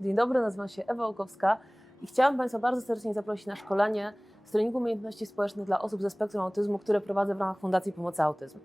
Dzień dobry, nazywam się Ewa Łukowska i chciałam Państwa bardzo serdecznie zaprosić na szkolenie z treningu umiejętności społecznych dla osób ze spektrum autyzmu, które prowadzę w ramach Fundacji Pomocy Autyzm.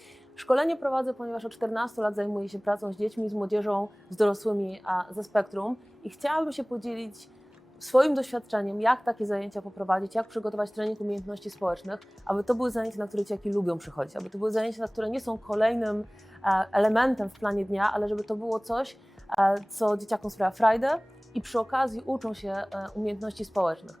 Szkolenie prowadzę, ponieważ od 14 lat zajmuję się pracą z dziećmi, z młodzieżą, z dorosłymi a ze spektrum i chciałabym się podzielić swoim doświadczeniem, jak takie zajęcia poprowadzić, jak przygotować trening umiejętności społecznych, aby to były zajęcia, na które dzieciaki lubią przychodzić, aby to były zajęcia, na które nie są kolejnym e, elementem w planie dnia, ale żeby to było coś, e, co dzieciakom sprawia frajdę i przy okazji uczą się e, umiejętności społecznych.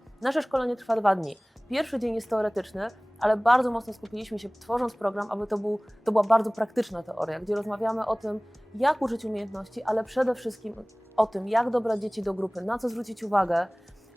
Nasze szkolenie trwa dwa dni. Pierwszy dzień jest teoretyczny, ale bardzo mocno skupiliśmy się, tworząc program, aby to, był, to była bardzo praktyczna teoria, gdzie rozmawiamy o tym, jak uczyć umiejętności, ale przede wszystkim o tym, jak dobrać dzieci do grupy, na co zwrócić uwagę,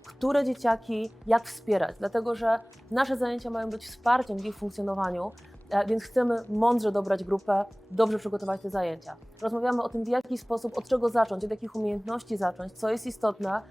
które dzieciaki jak wspierać, dlatego że nasze zajęcia mają być wsparciem w ich funkcjonowaniu, e, więc chcemy mądrze dobrać grupę, dobrze przygotować te zajęcia. Rozmawiamy o tym, w jaki sposób, od czego zacząć, od jakich umiejętności zacząć, co jest istotne,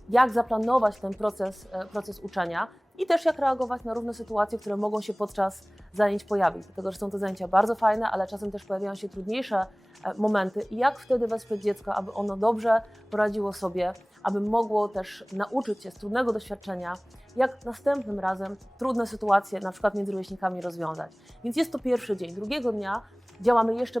jak zaplanować ten proces, e, proces uczenia i też jak reagować na różne sytuacje, które mogą się podczas zajęć pojawić. Dlatego, że są to zajęcia bardzo fajne, ale czasem też pojawiają się trudniejsze e, momenty i jak wtedy wesprzeć dziecko, aby ono dobrze poradziło sobie, aby mogło też nauczyć się z trudnego doświadczenia, jak następnym razem trudne sytuacje, na przykład między rówieśnikami, rozwiązać. Więc jest to pierwszy dzień. Drugiego dnia działamy jeszcze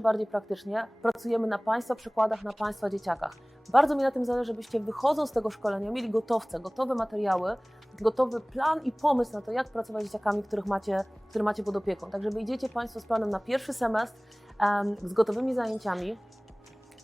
bardziej praktycznie, pracujemy na Państwa przykładach, na Państwa dzieciakach. Bardzo mi na tym zależy, żebyście wychodząc z tego szkolenia mieli gotowce, gotowe materiały, gotowy plan i pomysł na to, jak pracować z dzieciakami, których macie, które macie pod opieką. Tak, że wyjdziecie Państwo z planem na pierwszy semestr em, z gotowymi zajęciami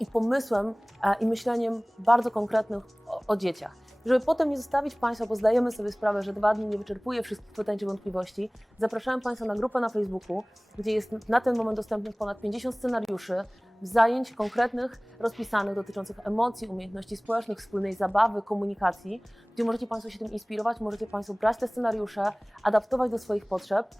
i pomysłem e, i myśleniem bardzo konkretnych o, o dzieciach. Żeby potem nie zostawić Państwa, bo zdajemy sobie sprawę, że dwa dni nie wyczerpuje wszystkich pytań czy wątpliwości, zapraszałem Państwa na grupę na Facebooku, gdzie jest na ten moment dostępnych ponad 50 scenariuszy zajęć konkretnych, rozpisanych dotyczących emocji, umiejętności społecznych, wspólnej zabawy, komunikacji, gdzie możecie Państwo się tym inspirować, możecie Państwo brać te scenariusze, adaptować do swoich potrzeb,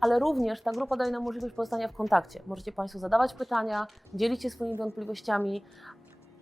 ale również ta grupa daje nam możliwość pozostania w kontakcie. Możecie Państwo zadawać pytania, dzielić się swoimi wątpliwościami,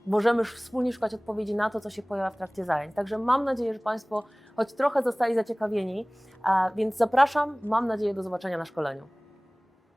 możemy wspólnie szukać odpowiedzi na to, co się pojawia w trakcie zajęć. Także mam nadzieję, że Państwo choć trochę zostali zaciekawieni, więc zapraszam, mam nadzieję do zobaczenia na szkoleniu.